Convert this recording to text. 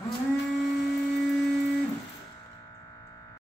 Mm.